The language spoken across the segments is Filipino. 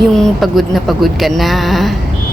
Yung pagod na pagod ka na,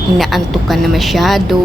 inaantok ka na masyado,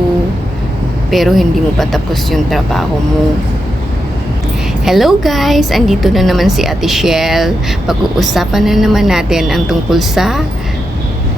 pero hindi mo pa tapos yung trabaho mo. Hello guys! Andito na naman si Ate Shell. Pag-uusapan na naman natin ang tungkol sa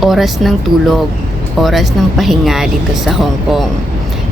oras ng tulog, oras ng pahinga dito sa Hong Kong.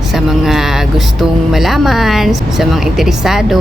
Sa mga gustong malaman, sa mga interesado,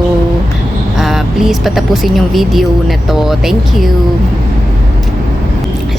ah, please patapusin yung video na to. Thank you!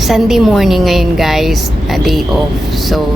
Sunday morning ngayon guys, a day off. So,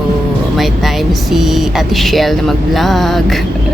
may time si Ate Shell na mag-vlog.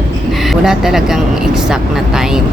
Wala talagang exact na time.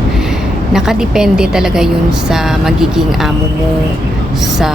Nakadepende talaga yun sa magiging amo mo, sa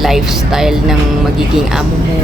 lifestyle ng magiging amo mo,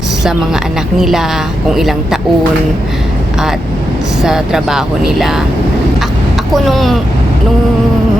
sa mga anak nila, kung ilang taon, at sa trabaho nila. A- ako nung, nung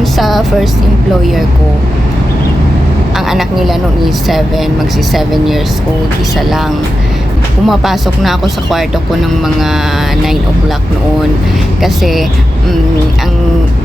sa first employer ko, anak nila noon is 7, magsi 7 years old, isa lang. Pumapasok na ako sa kwarto ko ng mga 9 o'clock noon kasi mm, ang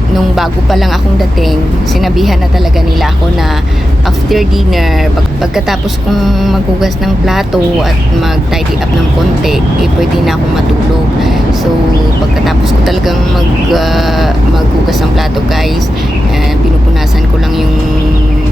nung bago pa lang akong dating, sinabihan na talaga nila ako na after dinner, pag, pagkatapos kong maghugas ng plato at mag-tidy up ng konti, eh pwede na akong matulog. So, pagkatapos ko talagang mag, ah, maghugas ng plato guys, eh, pinupunasan ko lang yung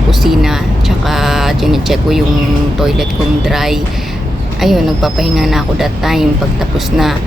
kusina, chinecheck ko yung toilet kong dry. Ayun, nagpapahinga na ako that time pagtapos na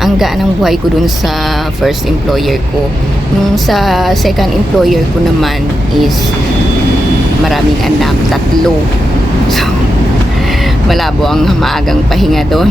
ang gaan ng buhay ko dun sa first employer ko. Nung sa second employer ko naman is maraming anak, tatlo. So, malabo ang maagang pahinga doon.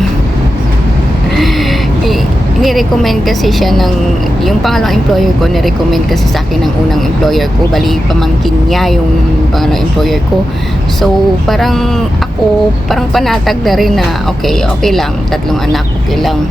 Eh, Ni-recommend kasi siya ng, yung pangalawang employer ko, ni-recommend kasi sa akin ng unang employer ko. Bali, pamangkin niya yung pangalawang employer ko. So, parang ako, parang panatag na rin na, okay, okay lang, tatlong anak, okay lang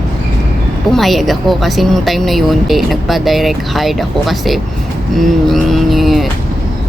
pumayag ako kasi nung time na yun eh, nagpa-direct hired ako kasi mm,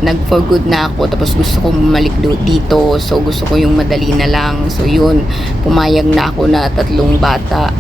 nag for good na ako tapos gusto kong bumalik dito so gusto ko yung madali na lang so yun pumayag na ako na tatlong bata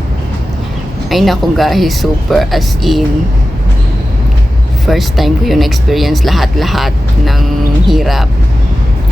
ay nako guys super as in first time ko yun experience lahat-lahat ng hirap.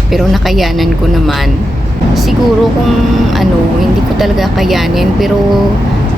Pero nakayanan ko naman. Siguro kung ano hindi ko talaga kayanin pero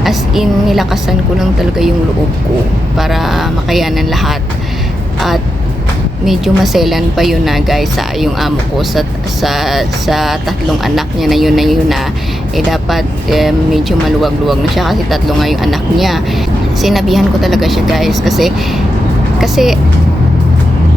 as in nilakasan ko lang talaga yung loob ko para makayanan lahat. At medyo maselan pa yun na guys sa yung amo ko sa sa sa tatlong anak niya na yun na yun na eh dapat eh, medyo maluwag-luwag na siya kasi tatlo nga yung anak niya. Sinabihan ko talaga siya guys kasi kasi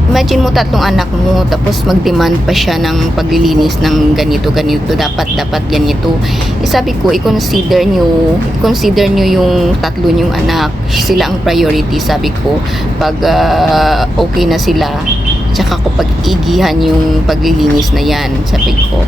imagine mo tatlong anak mo tapos mag-demand pa siya ng paglilinis ng ganito ganito dapat dapat ganito. Eh, sabi ko i-consider nyo i-consider nyo yung tatlo nyong anak. Sila ang priority sabi ko. Pag ah, okay na sila tsaka ko pag-igihan yung paglilinis na yan sabi ko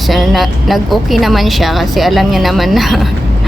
so, na, nag-okay naman siya kasi alam niya naman na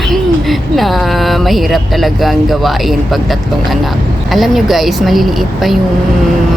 na mahirap talagang gawain pag tatlong anak. Alam nyo guys, maliliit pa yung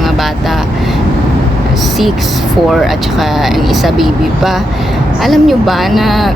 mga bata. 6, 4, at saka ang isa baby pa. Alam nyo ba na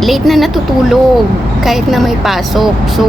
late na natutulog kahit na may pasok. So,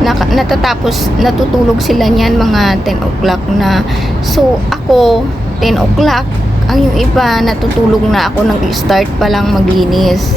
naka, natatapos, natutulog sila niyan mga 10 o'clock na. So, ako, 10 o'clock, ang yung iba, natutulog na ako nang start pa lang maglinis.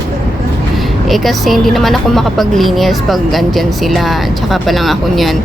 Eh kasi hindi naman ako makapaglinis pag andyan sila. Tsaka pa lang ako niyan.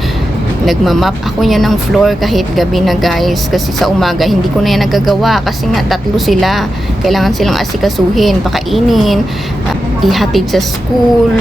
Nagmamap ako niyan ng floor kahit gabi na guys. Kasi sa umaga hindi ko na yan nagagawa. Kasi nga tatlo sila. Kailangan silang asikasuhin, pakainin, ah, ihatid sa school.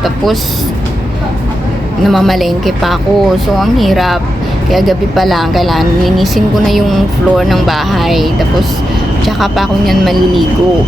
Tapos namamalengke pa ako. So ang hirap. Kaya gabi pa lang, kailangan linisin ko na yung floor ng bahay. Tapos, tsaka pa ako niyan maliligo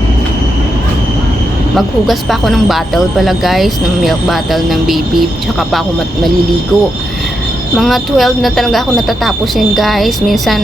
maghugas pa ako ng bottle pala guys, ng milk bottle ng baby, tsaka pa ako maliligo. Mga 12 na talaga ako natatapos yan guys. Minsan,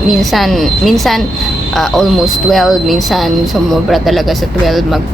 minsan, minsan ah, almost 12, minsan sumobra talaga sa 12. Mag,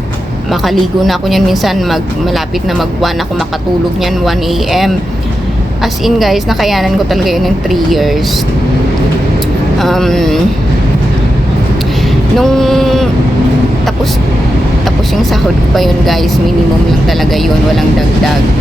makaligo na ako niyan, minsan mag, malapit na mag 1 ako makatulog niyan, 1 a.m. As in guys, nakayanan ko talaga yun ng 3 years. Um, nung tapos tapos yung sahod ko pa yun guys minimum lang talaga yun walang dagdag.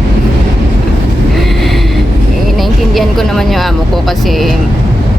Eh, naintindihan ko naman yung amo ko kasi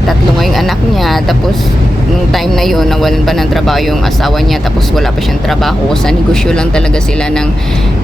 tatlo nga yung anak niya. Tapos nung time na yon nawalan pa ng trabaho yung asawa niya. Tapos wala pa siyang trabaho. Sa negosyo lang talaga sila ng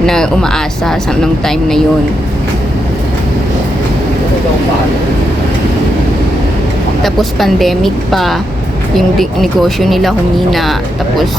na umaasa sa nung time na yon tapos pandemic pa yung negosyo nila humina. Tapos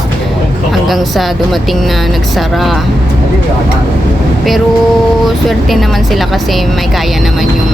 hanggang sa dumating na nagsara. Pero swerte naman sila kasi may kaya naman yung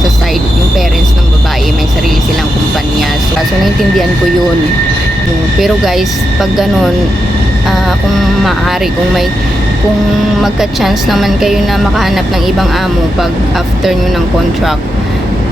sa side yung parents ng babae. May sarili silang kumpanya. So, so naintindihan ko yun. Pero guys pag ganun ah, kung maaari kung may kung magka-chance naman kayo na makahanap ng ibang amo pag after nyo ng contract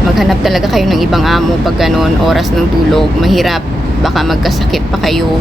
maghanap talaga kayo ng ibang amo pag ganun oras ng tulog. Mahirap. Baka magkasakit pa kayo.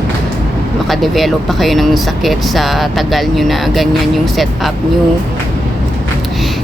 Makadevelop pa kayo ng sakit sa tagal nyo na ganyan yung setup nyo.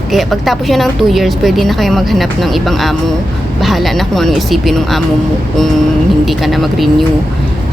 Kaya pagtapos nyo ng 2 years pwede na kayo maghanap ng ibang amo. Bahala na kung ano isipin ng amo mo kung hindi ka na mag-renew.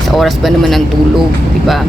Sa oras ba naman ng tulog di ba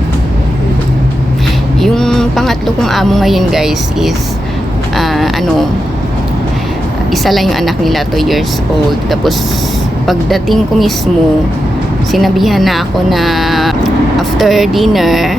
yung pangatlo kong amo ngayon guys is ah, ano isa lang yung anak nila 2 years old. Tapos pagdating ko mismo sinabihan na ako na after dinner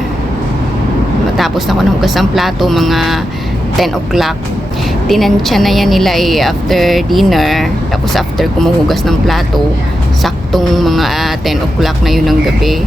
matapos na ako ng hugas ng plato mga 10 o'clock tinansya na yan nila eh after dinner. Tapos after kumuhugas ng plato saktong mga ah, 10 o'clock na yun ng gabi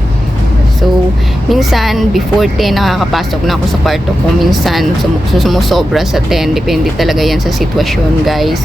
So, minsan, before 10, nakakapasok na ako sa kwarto ko. Minsan, sum- sumusobra sa 10. Depende talaga yan sa sitwasyon, guys.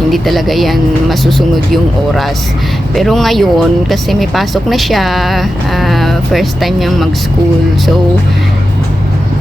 Hindi talaga yan masusunod yung oras. Pero ngayon, kasi may pasok na siya, ah, first time niyang mag-school. So,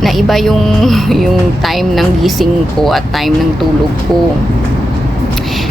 naiba yung, yung time ng gising ko at time ng tulog ko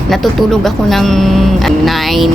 natutulog ako ng ah,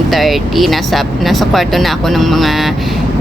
9.30 nasa, nasa kwarto na ako ng mga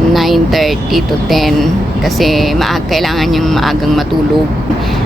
9.30 to 10 kasi maag, kailangan niyang maagang matulog.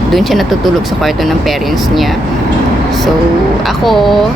Doon siya natutulog sa kwarto ng parents niya. So ako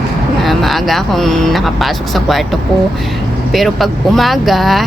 maaga akong nakapasok sa kwarto ko. Pero pag umaga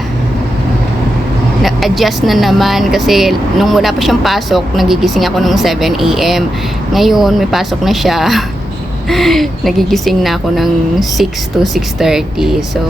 nag-adjust na naman. Kasi nung wala pa siyang pasok nagigising ako ng 7 a.m. ngayon may pasok na siya nagigising na ako ng 6 to 6.30 so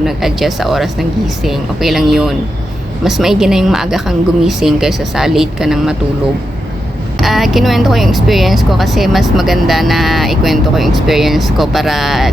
nag-adjust sa oras ng gising. Okay lang yun. Mas maigi na yung maaga kang gumising kaysa sa late ka nang matulog. Ah, kinuwento ko yung experience ko kasi mas maganda na ikwento ko yung experience ko para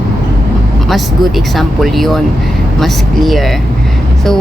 mas good example yon mas clear. So,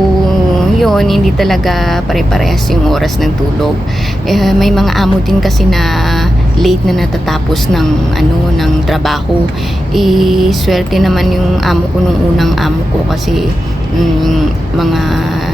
yun, hindi talaga pare-parehas yung oras ng tulog. Eh, may mga amo din kasi na late na natatapos ng ano ng trabaho. Eh, swerte naman yung amo ko nung unang amo ko kasi mm, mga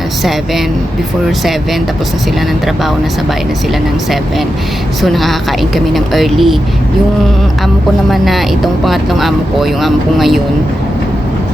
7, before 7, tapos na sila ng trabaho, nasa bahay na sila ng 7. So, nakakain kami ng early. Yung amo ko naman na itong pangatlong amo ko, yung amo ko ngayon,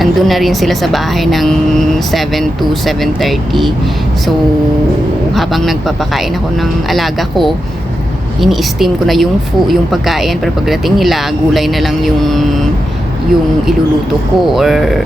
andun na rin sila sa bahay ng 7 to 7.30. So, habang nagpapakain ako ng alaga ko, ini-steam ko na yung fu, yung pagkain. Pero pagdating nila gulay na lang yung yung iluluto ko or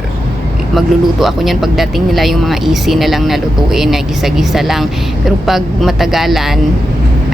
magluluto ako niyan. Pagdating nila yung mga easy na lang na lutuin na gisa-gisa lang. Pero pag matagalan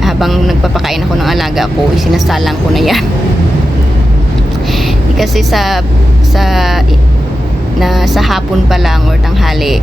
habang nagpapakain ako ng alaga ko isinasalang ko na yan. Kasi sa sa na sa hapon pa lang or tanghali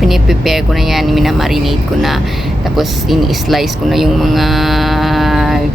piniprepare ko na yan minamarinate ko na. Tapos ini-slice ko na yung mga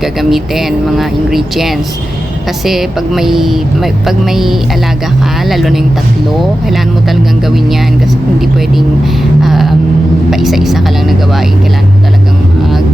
gagamitin mga ingredients. Kasi pag may, may pag may alaga ka lalo na yung tatlo kailangan mo talagang gawin yan kasi hindi pwedeng um, paisa-isa ka lang na gawain. Kailangan mo talagang mag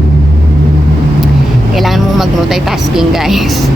kailangan mo mag multitasking guys.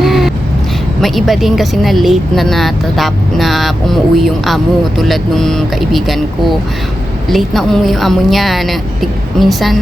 May iba din kasi na late na natatap na umuwi yung amo tulad nung kaibigan ko late na umuwi yung amo niya na, tig- minsan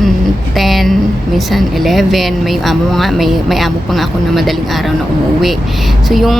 10 minsan 11 may amo nga may may amo pa nga ako na madaling araw na umuwi so yung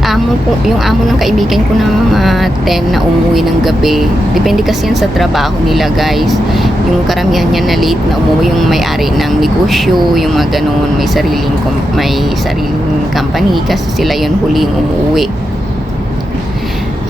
amo ko yung amo ng kaibigan ko na mga 10 na umuwi ng gabi depende kasi yan sa trabaho nila guys yung karamihan niya na late na umuwi yung may-ari ng negosyo, yung mga ganun, may sariling may sariling company kasi sila yun huling umuwi.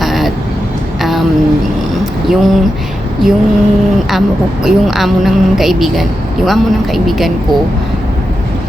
At um, yung yung amo ko, yung amo ng kaibigan, yung amo ng kaibigan ko,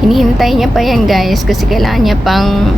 hinihintay niya pa yan guys kasi kailangan niya pang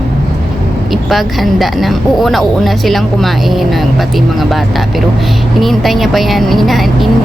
ipaghanda ng oo nauuna silang kumain ng pati mga bata pero hinihintay niya pa yan hina, in,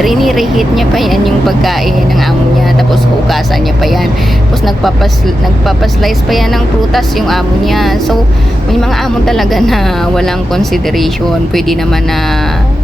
rinirehit niya pa yan yung pagkain ng amo niya tapos hugasan niya pa yan tapos nagpapas, nagpapaslice pa yan ng prutas yung amo niya. So may mga amo talaga na walang consideration pwede naman na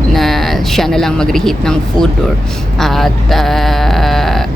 na siya na lang mag-reheat ng food or at ah,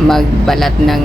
magbalat ng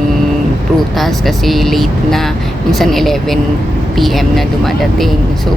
prutas kasi late na. Minsan 11 PM na dumadating. So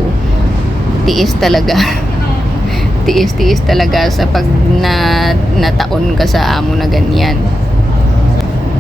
tiis talaga. Tiis tiis talaga sa pag na nataon ka sa amo na ganyan.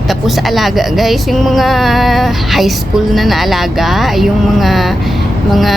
Tapos sa alaga guys yung mga high school na naalaga yung mga mga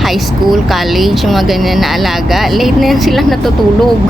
high school, college, yung mga ganyan na alaga, late na yan silang natutulog.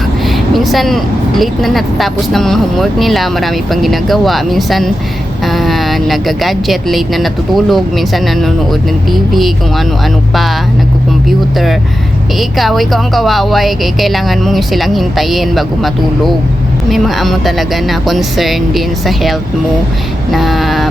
Minsan, late na natatapos ng mga homework nila, marami pang ginagawa. Minsan, ah, nagagadget, late na natutulog. Minsan, nanonood ng TV, kung ano-ano pa, nagko-computer. Eh, ikaw, ikaw ang kawaway, kaya kailangan mong silang hintayin bago matulog. May mga amo talaga na concern din sa health mo na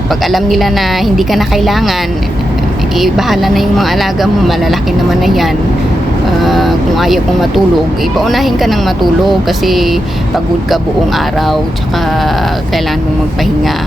pag alam nila na hindi ka na kailangan, eh, bahala na yung mga alaga mo, malalaki naman na yan. Ah, kung ayaw kong matulog, ipaunahin ka ng matulog kasi pagod ka buong araw, tsaka kailangan mong magpahinga.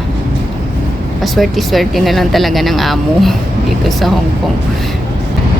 Paswerte-swerte na lang talaga ng amo dito sa Hong Kong.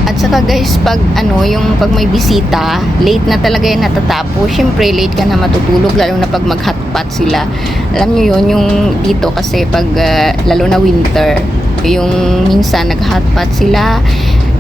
At saka guys, pag ano, yung pag may bisita, late na talaga yan natatapos. Siyempre, late ka na matutulog, lalo na pag mag-hotpot sila. Alam nyo yun, yung dito kasi pag, ah, lalo na winter, yung minsan nag-hotpot sila,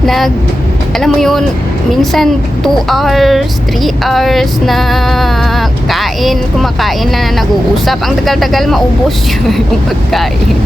nag, alam mo yun, minsan 2 hours, 3 hours na kain, kumakain na nag-uusap. Ang tagal-tagal maubos yung pagkain.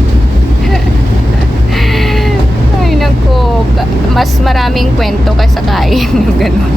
Ay, nako. Mas maraming kwento kaysa kain. Yung ganun.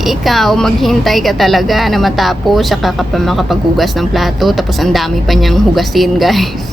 Ikaw, maghintay ka talaga na matapos saka ka pa makapaghugas ng plato tapos ang dami pa niyang hugasin guys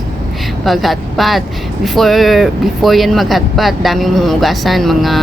pag hotpot before before yan mag hotpot dami mong hugasan mga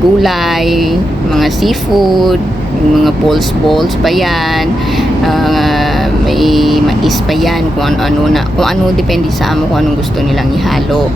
gulay mga seafood mga balls balls pa yan ah, may mais pa yan kung ano, ano na kung ano depende sa amo kung anong gusto nilang ihalo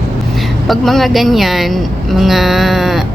pag mga ganyan, mga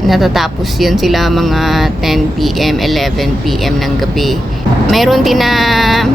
natatapos yan sila mga 10 p.m., 11 p.m. ng gabi. Mayroon din na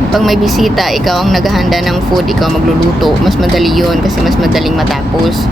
pag may bisita, ikaw ang naghahanda ng food, ikaw magluluto. Mas madali yon kasi mas madaling matapos.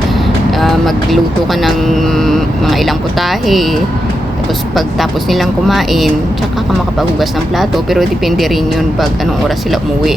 Ah, magluto ka ng mga ilang putahe. Tapos pagtapos nilang kumain, tsaka ka makapaghugas ng plato. Pero depende rin yun pag anong oras sila umuwi.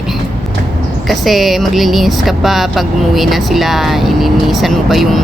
Kasi maglilinis ka pa pag umuwi na sila, ilinisan mo pa yung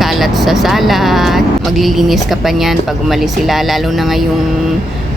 kalat sa sala, maglilinis ka pa niyan pag umalis sila, lalo na ngayong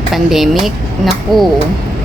pandemic, naku,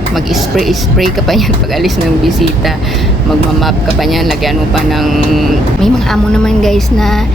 mag-spray-spray ka pa yan pag alis ng bisita, magmamap ka pa niyan, lagyan mo pa ng, may mga amo naman guys na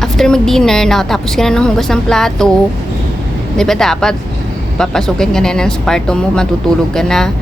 after mag-dinner, nakatapos ka na ng hugas ng plato, di ba dapat papasukin ka na ng kwarto mo, matutulog ka na,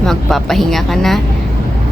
magpapahinga ka na.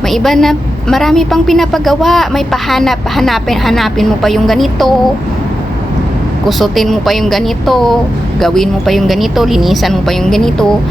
May iba na marami pang pinapagawa. May pahanap, hanapin, hanapin mo pa yung ganito. Kusutin mo pa yung ganito. Gawin mo pa yung ganito. Linisan mo pa yung ganito.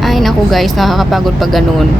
Ay, naku guys, nakakapagod pag ganun.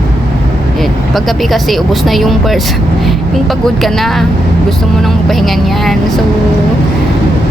Paggabi kasi, ubos na yung purse. yung pagod ka na. Gusto mo nang pahingan yan. So,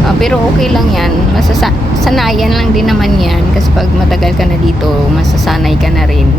ah, pero okay lang yan. Masasa sanayan lang din naman yan. Kasi pag matagal ka na dito, masasanay ka na rin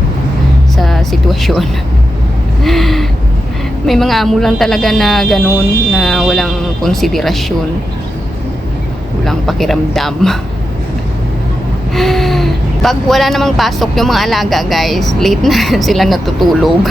sa sitwasyon. May mga amo lang talaga na ganun na walang konsiderasyon. Walang pakiramdam. Pag wala namang pasok yung mga alaga guys, late na sila natutulog.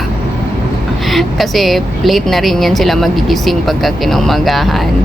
Kasi late na rin yan sila magigising pagka kinaumagahan.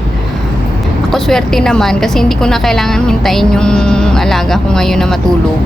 Ako swerte naman kasi hindi ko na kailangan hintayin yung alaga ko ngayon na matulog.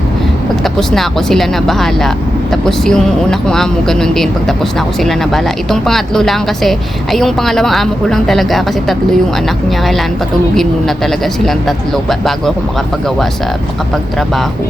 Pagtapos na ako, sila na bahala. Tapos yung una kong amo, ganun din. Pagtapos na ako, sila na bahala. Itong pangatlo lang kasi, ay yung pangalawang amo ko lang talaga kasi tatlo yung anak niya. Kailangan patulugin muna talaga silang tatlo ba- bago ako makapagawa sa makapagtrabaho.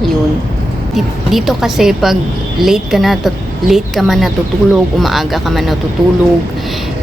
Yun. Di- Dito kasi pag late ka na late ka man natutulog, umaaga ka man natutulog,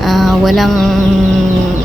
ah, walang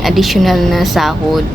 additional na sahod.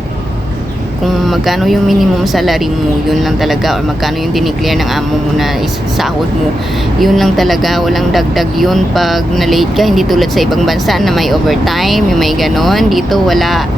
Kung magkano yung minimum salary mo, yun lang talaga. Or magkano yung dineclare ng amo mo na sahod mo, yun lang talaga, walang dagdag yun pag na-late ka, hindi tulad sa ibang bansa na may overtime, yung may ganon, dito wala.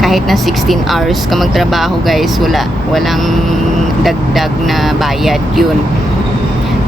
Kahit na 16 hours ka magtrabaho guys, wala. Walang dagdag na bayad yun.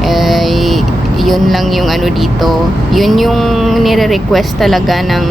Eh, yun lang yung ano dito. Yun yung nire-request talaga ng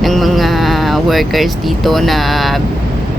ng mga workers dito na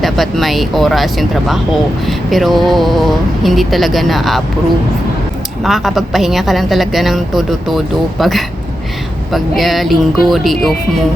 dapat may oras yung trabaho. Pero hindi talaga na-approve. Makakapagpahinga ka lang talaga ng todo-todo pag pag uh, linggo, day off mo.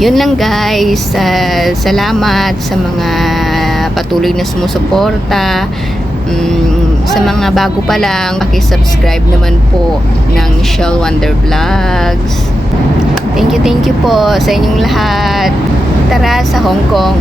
Yun lang guys. Uh, salamat sa mga patuloy na sumusuporta. Mm, sa mga bago pa lang, paki-subscribe naman po ng Shell Wonder Vlogs. Thank you, thank you po sa inyong lahat. Tara sa Hong Kong.